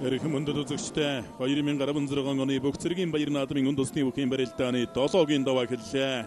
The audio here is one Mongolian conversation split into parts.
Эрхэм өндөд үзэгчтэй 2016 оны бүх зэргийн баяр наадмын үнд усны бүхийн барилдааны 7-гийн даваа хэллээ.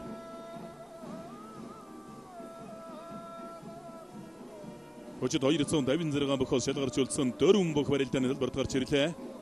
Өчигд 256 бөхөөс шалгарч үлдсэн 4 бүх барилдааны төлбөрт гарч ирлээ.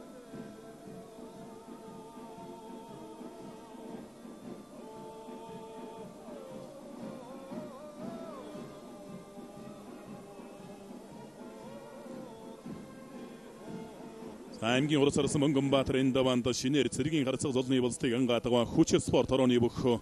Аймгийн урас арсан Мөнгөнбаатар Эндаванд шинээр цэргийн гарцаг золны болцыг ангаадаг хүч спорт орооны бөхөө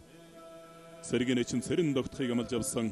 цэргийн эчин цэрэн тогтхыг амлж авсан.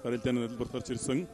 Гарилдааны хэлбэрт гарч ирсэн.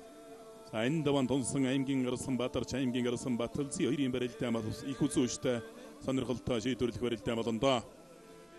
Эндаванд тунсан аймгийн гарсан Баатар аймгийн гарсан Баталци хоёрын барилдаа мал их үзүүштэй сонирхолтой шийдвэрлэх барилдаа болондоо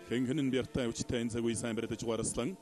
хэнхэнэн бяртай өвчтэй энэ цаг үе сайн барьж гуараслан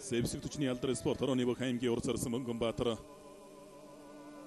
Сэвсэг төчний алдар спорт орооны бүх аймгийн урас арсан Мөнгөнбаатар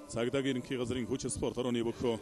цагдаагийн ерөнхий газрын хүч спорт орооны бөхөө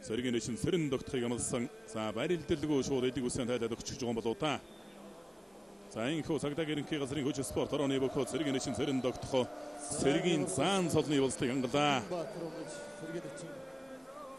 Сэргийн нэшин сэрэн догтхыг амлсан. За барилдэлгүй шууд эдэг үсэн тайлаад өгч байгаа болоо та. За инхүү цагдаагийн ерөнхий газрын хүч спорт орооны бөхөө Сэргийн нэшин сэрэн догтхоо Сэргийн заан цолны болцыг ангалаа. Сэргийн нэшин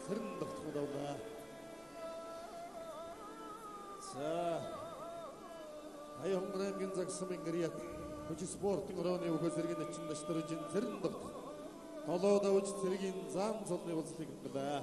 сэрэн догтхоо давлаа. За Аянграймгийн загсамын гэрьяд хүч спортын орооны бөхөө Сэргийн нэшин дэштержин сэрэн догтхоо Толоо давж цэргийн зам цолны болцыг гэлээ.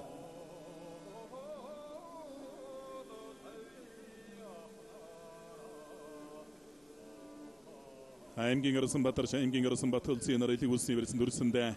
аймгийн Орсон Батар аймгийн Орсон Батулсын нарыг үлсний версэн дүрсэндээ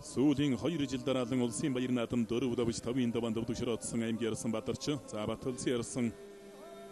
сүүлийн 2 жил дараалан улсын баяр наадам 4 давж 5-ын даван дөвдөшрөөдсөн аймгийн Орсон Батарч за Батулсын Орсон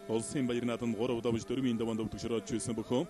улсын баяр наадам 3 давж 4-ын даван дөвдөшрөөдж байсан бөхөө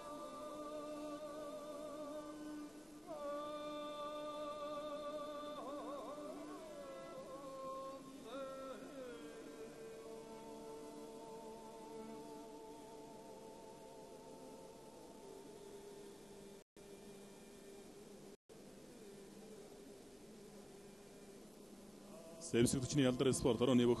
Сэвсэг төчний ялдар спорт орооны бүх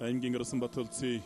аймгийн гарсан Батулцын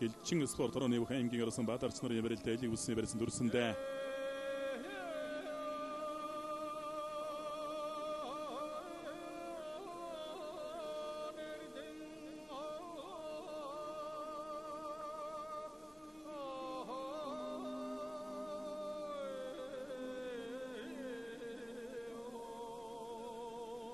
хилчин спорт орооны бүх аймгийн гарсан Баатарч нарын барилдаа элийг үсний барьсан дүрсэндээ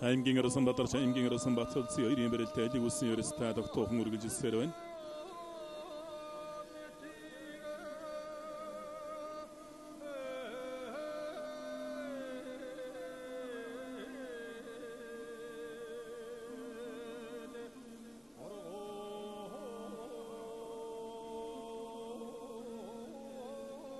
аймгийн Орсон Батар аймгийн Орсон Батулцын хоёрын барилдаа элиг үсний ерөөстэй тогтоохон үргэлжилсээр байна.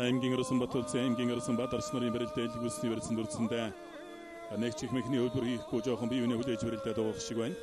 Аймгийн Орсон Батулцын аймгийн Орсон Баатарч нарын барилдаа элэг үсний барьсан дүрцэндээ нэг чих мэхний хөлбөр хийхгүй жоохон бие биенээ хүлээж барилдаа дуугах шиг байна.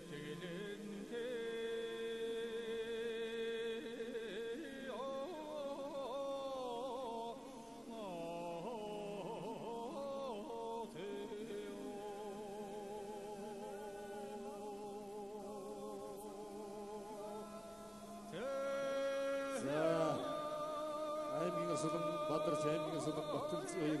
Аймгийн асуулан Бадарч аймгийн асуулан Батэлц хоёр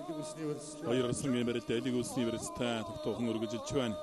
Илэг усны барьцлаа. Хоёр арслангийн барилдаа элиг үлсний барилцтай тогтоохон өргөжилж байна.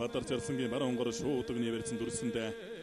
Бадарч арслангийн баруун гор шууд өгний барьцсан дүрсэндээ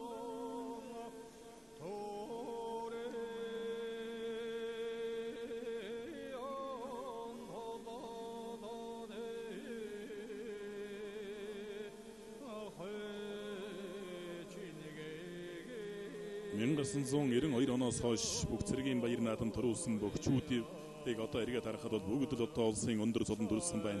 Мянган 992 оноос хойш бүх цэргийн баяр наадам төрүүлсэн бөхчүүдийг одоо эргээд харахад бол бүгд л одоо улсын өндөр цолон дүрсэн байна.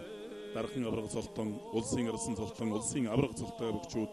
Дархан авраг цолтон, улсын арсан цолтон, улсын авраг цолтой бөхчүүд,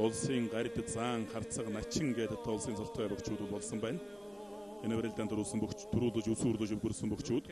улсын гарид заан харцаг начин гэдэг одоо улсын цолтой бөхчүүд болсон байна. Энэ барилдаан төрүүлсэн бөхч төрүүлж өсвөрлөж өвгөрсөн бөхчүүд.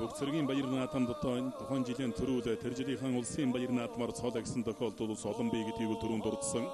Бүх цэргийн баяр наадамд одоо тухайн жилийн төрүүлээ тэр жилийнхэн улсын баяр наадмаар цоолоо гэсэн тохиолдол ус олон бий гэдгийг түрүүнд дурдсан.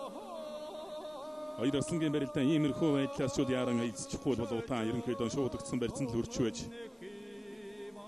Хоёр аслангийн барилдаа иймэрхүү байдлаас ч яран эзчихгүй бол утаа ерөнхийдөө шуудагдсан барьцсан л хөрч байж.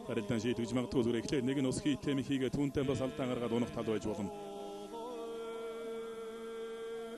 Барилдаан шийдвэж магадгүй зүгээр эхлээд нэг нь ус хийтэм хийгээ түүнтэй бас алдаа гаргаад унах тал байж болно.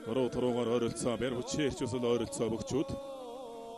Ороо туруугаар ойролцоо бэр хүчээр ч усэл ойролцоо бөхчүүд.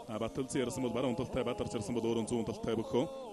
А Баталзын ярсан бол баруун талтай Батарч ярсан бол өөрөн зүүн талтай бөхөө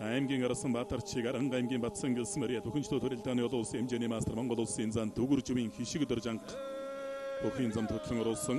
аймгийн арсан Баатарчиг Аранга аймгийн Батсан гэлсэн мөрья бүхэнчлөө төрөлдөөний олон улсын хэмжээний мастер Монгол улсын зан дүгүр живийн хишиг дөрж анх бүхэн зам төтлөн оруулсан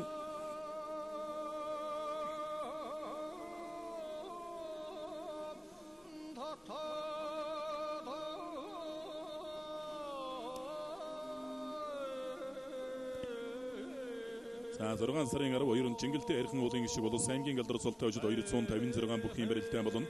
За 6 сарын 12-нд Жингэлтэй ярхан уулын гişиг болон аймгийн галдар цолтой өжид 256 бүхэн барилтаа болно.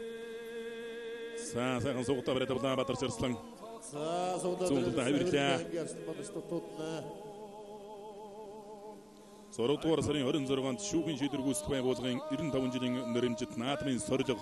За сайхан суугатаа бариад Улаан Баатар Чарслан. За суугатаа хавирлаа. Зургдугаар сарын 26-нд шүүхийн шийдвэр гүйцэтгэх байгууллагын 95 жилийн нэрэмжит наадмын сорилго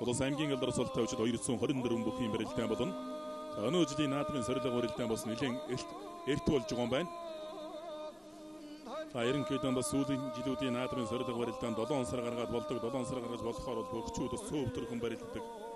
Улс аймгийн алдар сул тавьчид 224 бүхийн барилдаан болно. За өнөө жилийн наадмын сорилго барилдаан бас нэлээд эрт болж байгаа юм байна. За ерөнхийдөө бас сүүлийн жилүүдийн наадмын сорилго барилдаан 7 сар гаргаад болдог. 7 сар гаргаж болохоор бол бөхчүүд бас цөв төрхөн барилддаг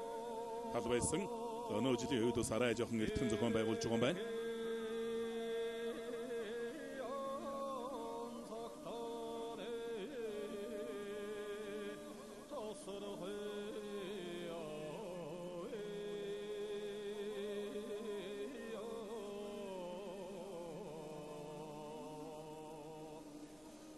тал байсан. Өнөө жилийн үед бас арай жоохон эртхэн зохион байгуулж байгаа юм байна.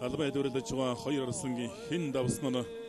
Талбай дөрлөж байгаа хоёр арслангийн хэн давсан нь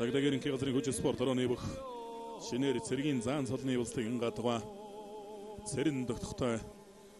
Цагдаагийн ерөнхий газрын хүч спорт орооны бүх шинээр цэргийн заан цолны улсыг ингаатгаа цэрэн тогтохтой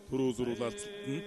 түрүү зурулаалцалт нь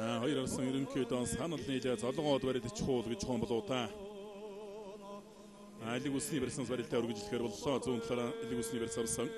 ерөнхийдөө санал нийлээ золгоод барил ичхуул гэж хон болоо та. Алиг усны барьсан барилтаа өргөжлөхээр боллоо зүүн талаараа алиг усны барьс орсон.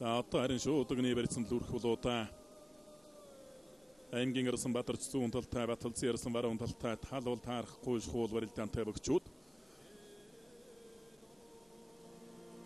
За одоо харин шууд өгний барьсан л үрэх болоо та аймгийн ирсэн Бадарч зүүн талтай Баталцын ирсэн баруун талтай талвал таарахгүй шуул барилдаантай бөгчүүд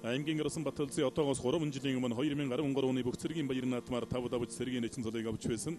аймгийн гарсан Баталзын одоогоос 3 жилийн өмнө 2013 оны бүх цэргийн баяр наадмаар 5 давж цэргийн эчин цолыг авч байсан.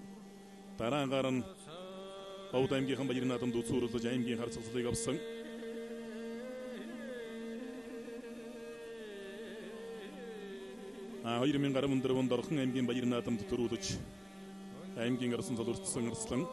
Дараагаар нь Бовд аймгийнхан баяр наадамд үзүүлж аймгийн хар цогцлыг авсан. А 2014 онд Орхон аймгийн баяр наадамд төрүүлж аймгийн гарсан цол өртсөн Арслан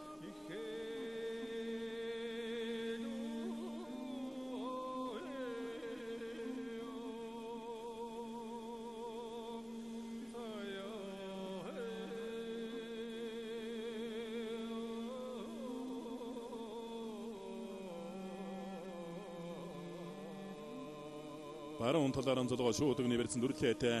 баруун талаар нь золгоо шууд өгнө барьсан дүрлээтэй.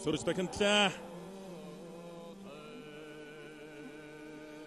Сөрж бакентлаа.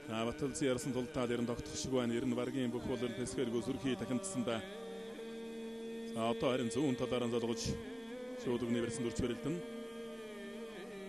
Аваталц ярсан тултаа дэрэн тогтох шиг байна. Ер нь варгийн бүх бол пэсгэргөө сүрхий тахимдсан да. За одоо харин зүүн талаар нь золгож шууд өгнө барьсан дүрч барилдан.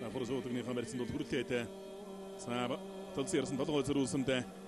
Ахур шууд өгнийхаа барьсан тул хүрлээтэй. За талц ярсан толгой зөрүүлсэндээ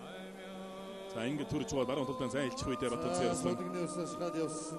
За ингэ төрж байгаа баруун талдаа сайн илчих үедээ Баталц ярьсан. Содгны усаа шахаад явсан.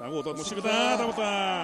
Дагуулаад мушиглаа давлаа.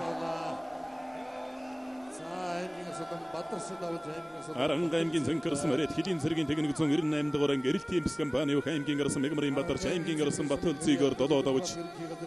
За аймгийн содон Бадаршин давж аймгийн содон Аран аймгийн зэнкэрсэн мөрөд хэдийн цэргийн техник 198 дугаар анги эрэлт тим компани бүх аймгийн гарсан Мегмарын Бадарч аймгийн гарсан Баталцыгоор долоо давж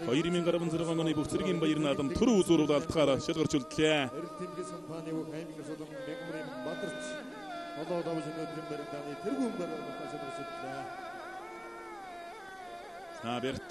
2016 оны бүх цэргийн баяр наадам төр үзүүрүүл алтахаар шалгарч үлдлээ. Эрэлт тэмгээс компани бүх аймгийн содон Мегмарын Бадарч Олоо давж өнөөдрийн барилдааны тэргүүн барилдаа шалгарч ирлээ. За Берт